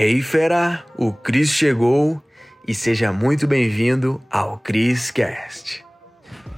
Hey fera, o Cris chegou e seja muito bem-vindo ao Cris Cast.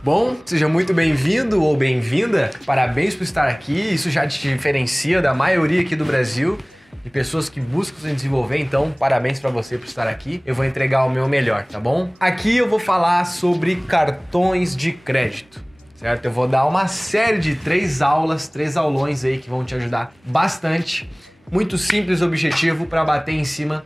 Bom, seja muito bem-vindo ou bem-vinda. Parabéns por estar aqui. Isso já te diferencia da maioria aqui do Brasil de pessoas que buscam se desenvolver. Então, parabéns para você por estar aqui. Eu vou entregar o meu melhor, tá bom? Aqui eu vou falar sobre cartões de crédito. Certo? Eu vou dar uma série de três aulas, três aulões aí que vão te ajudar bastante. Muito simples objetivo para bater em cima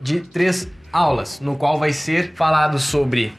de três aulas, no qual vai ser falado sobre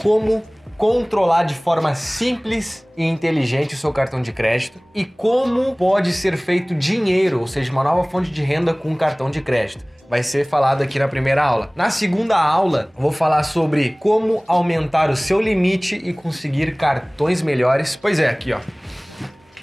como controlar de forma simples e inteligente o seu cartão de crédito e como pode ser feito dinheiro, ou seja, uma nova fonte de renda com cartão de crédito. Vai ser falado aqui na primeira aula. Na segunda aula, vou falar sobre como aumentar o seu limite e conseguir cartões melhores. Pois é, aqui ó.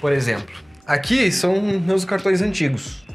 Por exemplo, aqui são meus cartões antigos.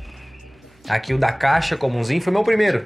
Aqui o da Caixa comumzinho foi meu primeiro.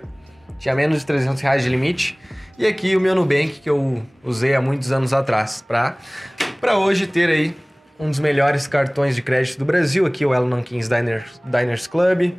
Tinha menos de 300 reais de limite e aqui o meu Nubank, que eu usei há muitos anos atrás, para hoje ter aí um dos melhores cartões de crédito do Brasil, aqui o Elo Kings Diners, Diners Club,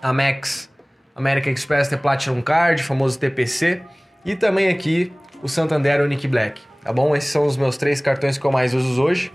a Max American Express The Platinum Card, famoso TPC, e também aqui o Santander Unique Black, tá bom? Esses são os meus três cartões que eu mais uso hoje.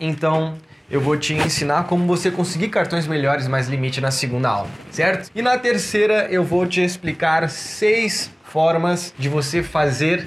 Então, eu vou te ensinar como você conseguir cartões melhores mais limite na segunda aula, certo? E na terceira eu vou te explicar seis formas de você fazer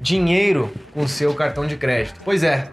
dinheiro com seu cartão de crédito. Pois é,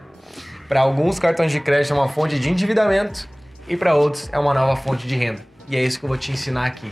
para alguns cartões de crédito é uma fonte de endividamento e para outros é uma nova fonte de renda. E é isso que eu vou te ensinar aqui.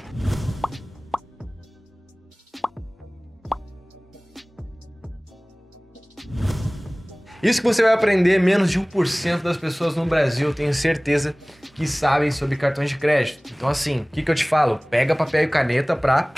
Isso que você vai aprender, menos de 1% das pessoas no Brasil, tenho certeza, que sabem sobre cartões de crédito. Então assim, o que, que eu te falo? Pega papel e caneta para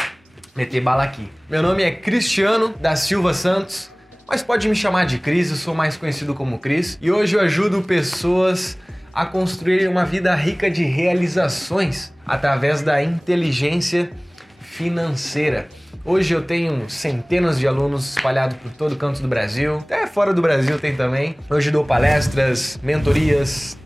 meter bala aqui. Meu nome é Cristiano da Silva Santos, mas pode me chamar de Cris, eu sou mais conhecido como Cris, e hoje eu ajudo pessoas a construir uma vida rica de realizações através da inteligência financeira. Hoje eu tenho centenas de alunos espalhados por todo canto do Brasil, até fora do Brasil tem também. Hoje dou palestras, mentorias,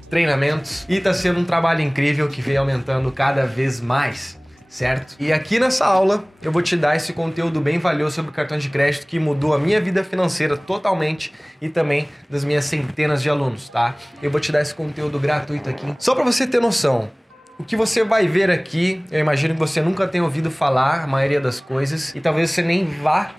treinamentos e está sendo um trabalho incrível que vem aumentando cada vez mais certo? E aqui nessa aula eu vou te dar esse conteúdo bem valioso sobre cartões de crédito que mudou a minha vida financeira totalmente e também das minhas centenas de alunos, tá? Eu vou te dar esse conteúdo gratuito aqui, só para você ter noção. O que você vai ver aqui, eu imagino que você nunca tenha ouvido falar a maioria das coisas e talvez você nem vá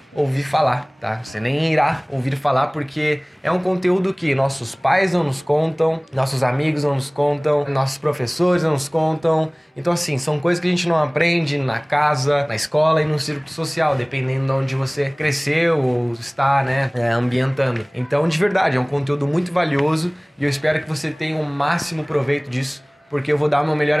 ouvir falar, tá? Você nem irá ouvir falar porque é um conteúdo que nossos pais não nos contam, nossos amigos não nos contam, nossos professores não nos contam. Então, assim, são coisas que a gente não aprende na casa, na escola e no círculo social, dependendo de onde você cresceu ou está, né, é, ambientando. Então, de verdade, é um conteúdo muito valioso e eu espero que você tenha o máximo proveito disso, porque eu vou dar o meu melhor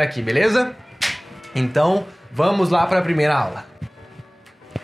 aqui, beleza? Então, vamos lá para a primeira aula.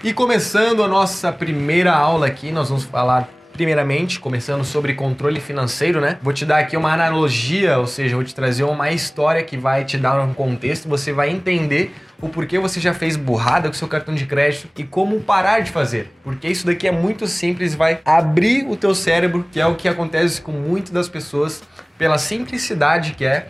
E começando a nossa primeira aula aqui, nós vamos falar primeiramente, começando sobre controle financeiro, né? Vou te dar aqui uma analogia, ou seja, vou te trazer uma história que vai te dar um contexto, você vai entender o porquê você já fez burrada com seu cartão de crédito e como parar de fazer. Porque isso daqui é muito simples, vai abrir o teu cérebro, que é o que acontece com muitas das pessoas, pela simplicidade que é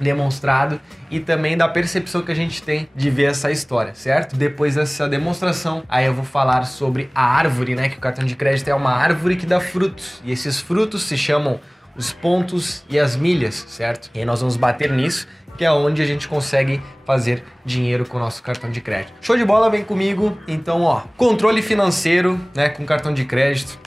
demonstrado e também da percepção que a gente tem de ver essa história, certo? Depois dessa demonstração, aí eu vou falar sobre a árvore, né? Que o cartão de crédito é uma árvore que dá frutos e esses frutos se chamam os pontos e as milhas, certo? E aí nós vamos bater nisso, que é onde a gente consegue fazer dinheiro com o nosso cartão de crédito. Show de bola, vem comigo. Então, ó, controle financeiro, né, com cartão de crédito,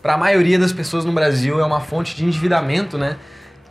para a maioria das pessoas no Brasil é uma fonte de endividamento, né?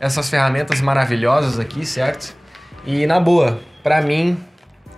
Essas ferramentas maravilhosas aqui, certo? E na boa, para mim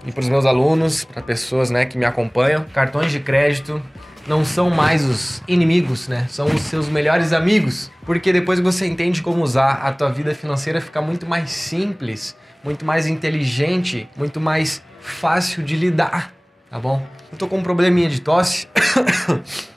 e para os meus alunos, para pessoas, né, que me acompanham, cartões de crédito não são mais os inimigos, né? São os seus melhores amigos, porque depois que você entende como usar, a tua vida financeira fica muito mais simples, muito mais inteligente, muito mais fácil de lidar, tá bom? Eu tô com um probleminha de tosse.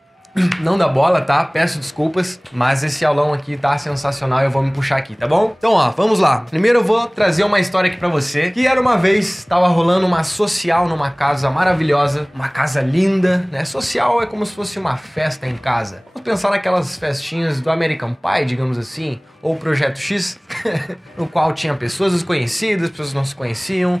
não dá bola, tá? Peço desculpas, mas esse aulão aqui tá sensacional eu vou me puxar aqui, tá bom? Então, ó, vamos lá. Primeiro eu vou trazer uma história aqui para você, que era uma vez, tava rolando uma social numa casa maravilhosa, uma casa linda, né? Social é como se fosse uma festa em casa. Vamos pensar naquelas festinhas do American Pie, digamos assim, ou Projeto X, no qual tinha pessoas desconhecidas, pessoas não se conheciam,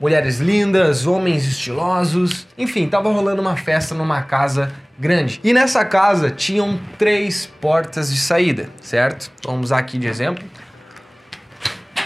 mulheres lindas, homens estilosos, enfim, tava rolando uma festa numa casa grande. E nessa casa tinham três portas de saída, certo? Vamos usar aqui de exemplo.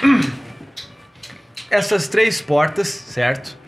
Essas três portas, certo?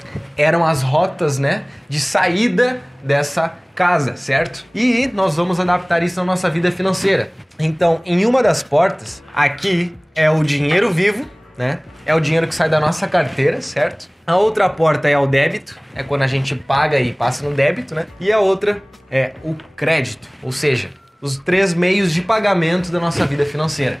Eram as rotas, né, de saída dessa casa, certo? E nós vamos adaptar isso na nossa vida financeira. Então, em uma das portas, aqui é o dinheiro vivo, né? É o dinheiro que sai da nossa carteira, certo? A outra porta é o débito, é quando a gente paga e passa no débito, né? E a outra é o crédito, ou seja, os três meios de pagamento da nossa vida financeira.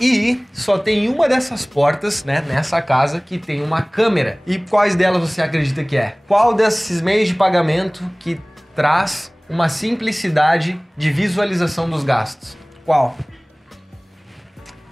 E só tem uma dessas portas, né, nessa casa que tem uma câmera. E quais delas você acredita que é? Qual desses meios de pagamento que traz uma simplicidade de visualização dos gastos? Qual?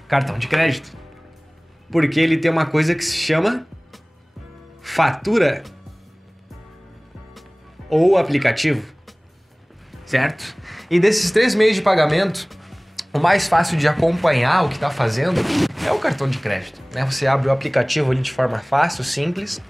Cartão de crédito. Porque ele tem uma coisa que se chama fatura ou aplicativo, certo? E desses três meios de pagamento, o mais fácil de acompanhar o que está fazendo é o cartão de crédito. Né? Você abre o aplicativo ali de forma fácil, simples,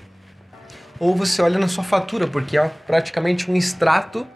ou você olha na sua fatura, porque é praticamente um extrato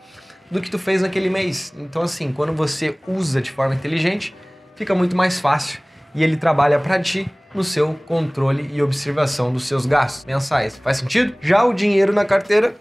do que tu fez naquele mês. Então, assim, quando você usa de forma inteligente, fica muito mais fácil e ele trabalha para ti no seu controle e observação dos seus gastos mensais. Faz sentido? Já o dinheiro na carteira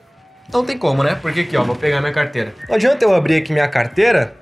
não tem como, né? Porque aqui, ó, vou pegar minha carteira. Não adianta eu abrir aqui minha carteira,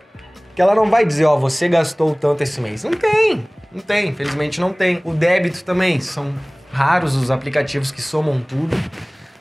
que ela não vai dizer, ó, você gastou tanto esse mês. Não tem, não tem, infelizmente não tem. O débito também, são raros os aplicativos que somam tudo.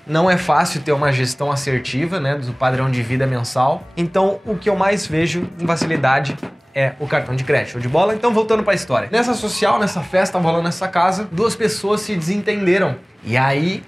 Não é fácil ter uma gestão assertiva, né, do padrão de vida mensal. Então, o que eu mais vejo em facilidade é o cartão de crédito. de bola? Então, voltando para a história. Nessa social, nessa festa, rolando nessa casa, duas pessoas se desentenderam. E aí,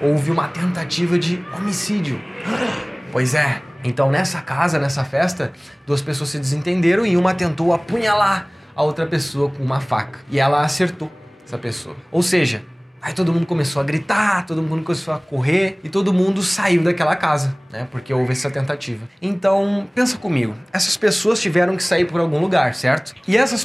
houve uma tentativa de homicídio. Pois é. Então, nessa casa, nessa festa, duas pessoas se desentenderam e uma tentou apunhalar a outra pessoa com uma faca. E ela acertou essa pessoa. Ou seja, aí todo mundo começou a gritar, todo mundo começou a correr e todo mundo saiu daquela casa, né? Porque houve essa tentativa. Então, pensa comigo. Essas pessoas tiveram que sair por algum lugar, certo? E essas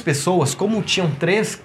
pessoas, como tinham três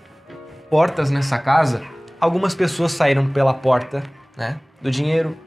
portas nessa casa, algumas pessoas saíram pela porta né, do dinheiro,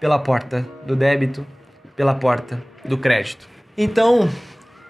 pela porta do débito, pela porta do crédito. Então,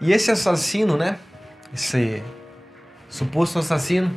e esse assassino, né, esse suposto assassino,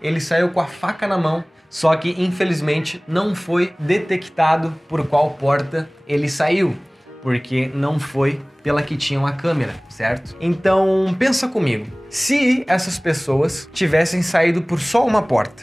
ele saiu com a faca na mão, só que infelizmente não foi detectado por qual porta ele saiu, porque não foi pela que tinha uma câmera, certo? Então, pensa comigo. Se essas pessoas tivessem saído por só uma porta,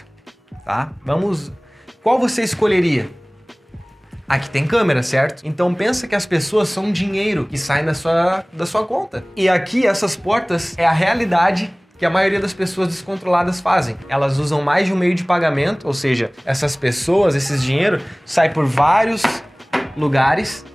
tá? Vamos qual você escolheria? Aqui tem câmera, certo? Então pensa que as pessoas são dinheiro que sai da sua, da sua conta. E aqui essas portas é a realidade que a maioria das pessoas descontroladas fazem. Elas usam mais de um meio de pagamento, ou seja, essas pessoas, esses dinheiro, sai por vários lugares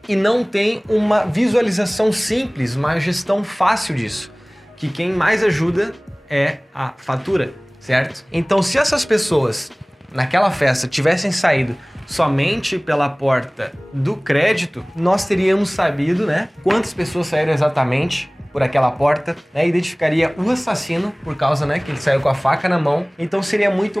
e não tem uma visualização simples, uma gestão fácil disso. Que quem mais ajuda é a fatura, certo? Então, se essas pessoas naquela festa tivessem saído somente pela porta do crédito, nós teríamos sabido, né, quantas pessoas saíram exatamente por aquela porta, né, identificaria o assassino por causa, né, que ele saiu com a faca na mão. Então seria muito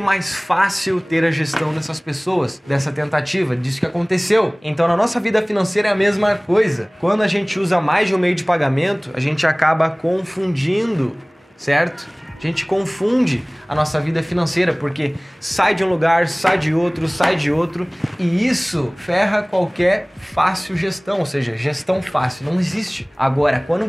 mais fácil ter a gestão dessas pessoas, dessa tentativa, disso que aconteceu. Então na nossa vida financeira é a mesma coisa. Quando a gente usa mais de um meio de pagamento, a gente acaba confundindo, certo? Gente confunde a nossa vida financeira porque sai de um lugar, sai de outro, sai de outro e isso ferra qualquer fácil gestão, ou seja, gestão fácil não existe. Agora, quando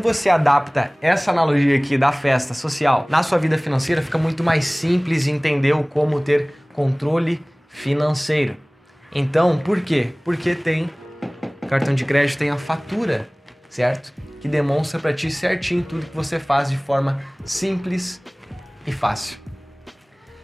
você adapta essa analogia aqui da festa social na sua vida financeira, fica muito mais simples entender como ter controle financeiro. Então, por quê? Porque tem cartão de crédito, tem a fatura, certo? Que demonstra para ti certinho tudo que você faz de forma simples e fácil.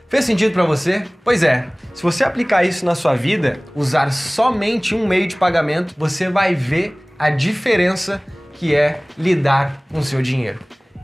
Fez sentido para você? Pois é. Se você aplicar isso na sua vida, usar somente um meio de pagamento, você vai ver a diferença que é lidar com o seu dinheiro.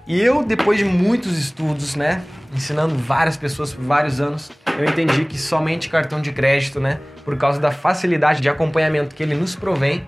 E eu, depois de muitos estudos, né, ensinando várias pessoas por vários anos, eu entendi que somente cartão de crédito, né, por causa da facilidade de acompanhamento que ele nos provém,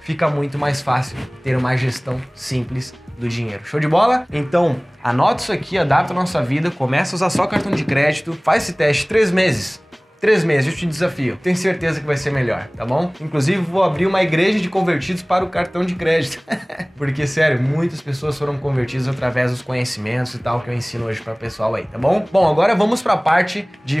fica muito mais fácil ter uma gestão simples do dinheiro. Show de bola? Então, anota isso aqui, adapta a nossa vida, começa a usar só cartão de crédito, faz esse teste três meses. Três meses, eu te desafio. Tenho certeza que vai ser melhor, tá bom? Inclusive, vou abrir uma igreja de convertidos para o cartão de crédito. Porque, sério, muitas pessoas foram convertidas através dos conhecimentos e tal que eu ensino hoje para o pessoal aí, tá bom? Bom, agora vamos para a parte de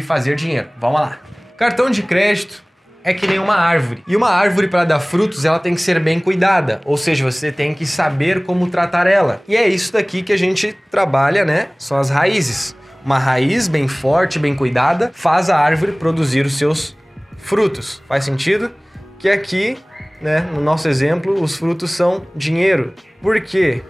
fazer dinheiro. Vamos lá. Cartão de crédito é que nem uma árvore. E uma árvore para dar frutos, ela tem que ser bem cuidada, ou seja, você tem que saber como tratar ela. E é isso daqui que a gente trabalha, né? São as raízes uma raiz bem forte, bem cuidada, faz a árvore produzir os seus frutos. Faz sentido? Que aqui, né, no nosso exemplo, os frutos são dinheiro. Por que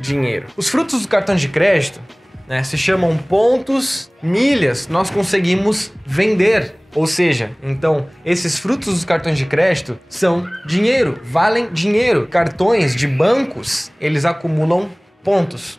dinheiro? Os frutos do cartão de crédito né, se chamam pontos, milhas, nós conseguimos vender. Ou seja, então, esses frutos dos cartões de crédito são dinheiro, valem dinheiro. Cartões de bancos, eles acumulam pontos.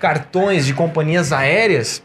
Cartões de companhias aéreas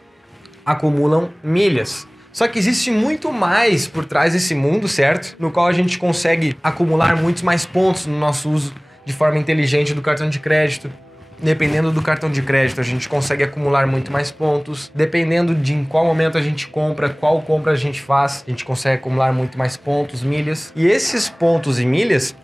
acumulam milhas. Só que existe muito mais por trás desse mundo, certo? No qual a gente consegue acumular muitos mais pontos no nosso uso de forma inteligente do cartão de crédito. Dependendo do cartão de crédito, a gente consegue acumular muito mais pontos. Dependendo de em qual momento a gente compra, qual compra a gente faz, a gente consegue acumular muito mais pontos, milhas. E esses pontos e milhas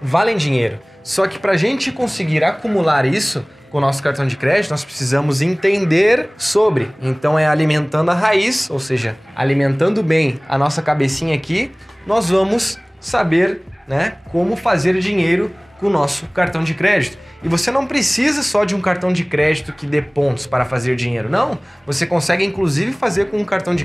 valem dinheiro. Só que para a gente conseguir acumular isso, com o nosso cartão de crédito, nós precisamos entender sobre. Então é alimentando a raiz, ou seja, alimentando bem a nossa cabecinha aqui, nós vamos saber, né, como fazer dinheiro com o nosso cartão de crédito. E você não precisa só de um cartão de crédito que dê pontos para fazer dinheiro. Não, você consegue inclusive fazer com um cartão de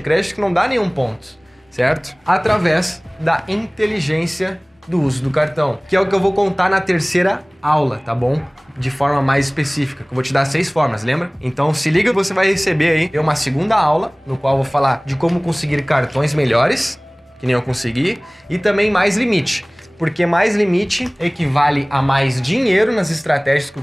crédito que não dá nenhum ponto, certo? Através da inteligência do uso do cartão, que é o que eu vou contar na terceira aula, tá bom? De forma mais específica, que eu vou te dar seis formas, lembra? Então se liga, você vai receber aí uma segunda aula, no qual eu vou falar de como conseguir cartões melhores, que nem eu consegui, e também mais limite. Porque mais limite equivale a mais dinheiro nas estratégias com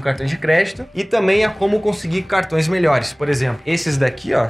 cartão de crédito e também a como conseguir cartões melhores. Por exemplo, esses daqui, ó,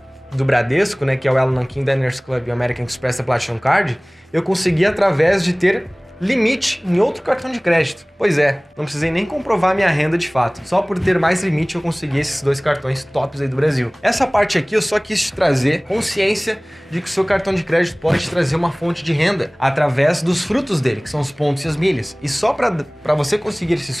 do Bradesco, né, que é o Elo Nankin Diners Club e American Express Platinum Card, eu consegui através de ter limite em outro cartão de crédito. Pois é, não precisei nem comprovar minha renda de fato. Só por ter mais limite eu consegui esses dois cartões tops aí do Brasil. Essa parte aqui eu só quis te trazer consciência de que o seu cartão de crédito pode trazer uma fonte de renda através dos frutos dele, que são os pontos e as milhas. E só para você conseguir esses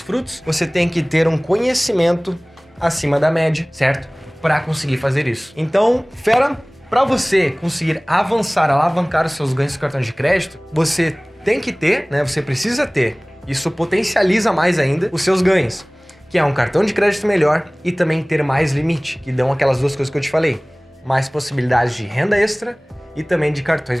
frutos, você tem que ter um conhecimento acima da média, certo? Para conseguir fazer isso. Então, fera, para você conseguir avançar, alavancar os seus ganhos do cartão de crédito, você tem que ter, né? Você precisa ter. Isso potencializa mais ainda os seus ganhos, que é um cartão de crédito melhor e também ter mais limite, que dão aquelas duas coisas que eu te falei, mais possibilidades de renda extra e também de cartões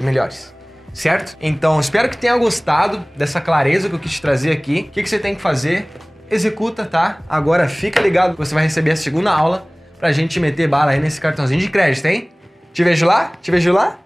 melhores. Certo? Então, espero que tenha gostado dessa clareza que eu quis te trazer aqui. O que, que você tem que fazer? Executa, tá? Agora fica ligado que você vai receber a segunda aula pra gente meter bala aí nesse cartãozinho de crédito, hein? Te vejo lá? Te vejo lá?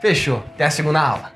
Fechou. Até a segunda aula.